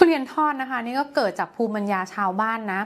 ทุเรียนทอดนะคะ นี่ก็เกิดจากภูมิปัญญาชาวบ้านนะ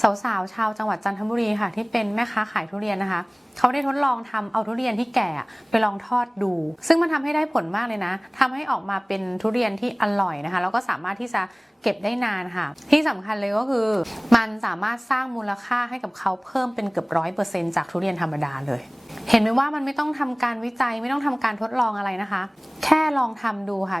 สาวๆชาวจังหวัดจันทบุรีค่ะ ที่เป็นแม่ค้าขายทุเรียนนะคะเขาได้ทดลองทำเอาทุเรียนที่แก่ไปลองทอดดู ซึ่งมันทำให้ได้ผลมากเลยนะทำให้ออกมาเป็นทุเรียนที่อร่อยนะคะแล้วก็สามารถที่จะเก็บได้นานค่ะ ที่สำคัญเลยก็คือ มันสามารถสร้างมูลค่าให้กับเขาเพิ่มเป็นเกือบร้อยเปอร์เซ็นต์จากทุเรียนธรรมดาเลย เห็นไหมว่ามันไม่ต้องทำการวิจัยไม่ต้องทำการทดลองอะไรนะคะ แค่ลองทำดูค่ะ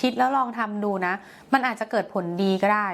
คิดแล้วลองทำดูนะ มันอาจจะเกิดผลดีก็ได้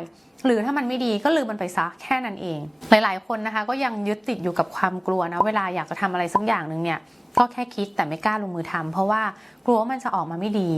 หรือถ้ามันไม่ดีก็ลืมมันไปซะแค่นั้นเองหลายๆ คนนะคะก็ยังยึดติดอยู่กับความกลัวนะเวลาอยากจะทำอะไรสักอย่างหนึ่งเนี่ยก็แค่คิดแต่ไม่กล้าลงมือทำเพราะว่ากลัวว่ามันจะออกมาไม่ดี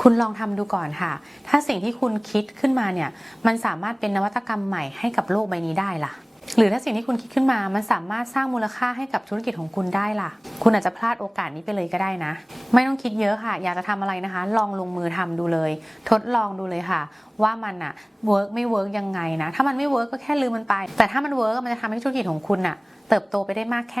คุณลองทำดูก่อนค่ะ ถ้าสิ่งที่คุณคิดขึ้นมาเนี่ยมันสามารถเป็นนวัตกรรมใหม่ให้กับโลกใบนี้ได้ล่ะ หรือถ้าสิ่งที่คุณคิดขึ้นมา มันสามารถสร้างมูลค่าให้กับธุรกิจของคุณได้ล่ะ คุณอาจจะพลาดโอกาสนี้ไปเลยก็ได้นะ ไม่ต้องคิดเยอะค่ะ อยากจะทำอะไรนะคะ ลองลงมือทำดูเลย ทดลองดูเลยค่ะ ว่ามันอะเวิร์กไม่เวิร์กยังไงนะ ถ้ามันไม่เวิร์กก็แค่ลืมมันไป แต่ถ้ามันเวิร์กมันจะทำให้ธุรกิจของคุณอะเติบโตไปได้มากแค่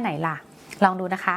ไหนล่ะ ลองดูนะคะ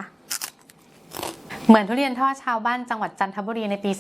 เหมือนทุเรียนทอดชาวบ้านจังหวัดจันทบุรีในปี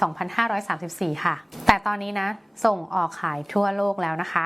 2534 ค่ะ แต่ตอนนี้นะ ส่งออกขายทั่วโลกแล้วนะคะ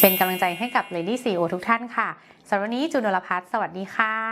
เป็นกำลังใจให้กับ Lady CEO ทุกท่านค่ะสำหรับวันนี้จุนลพัฒน์สวัสดีค่ะ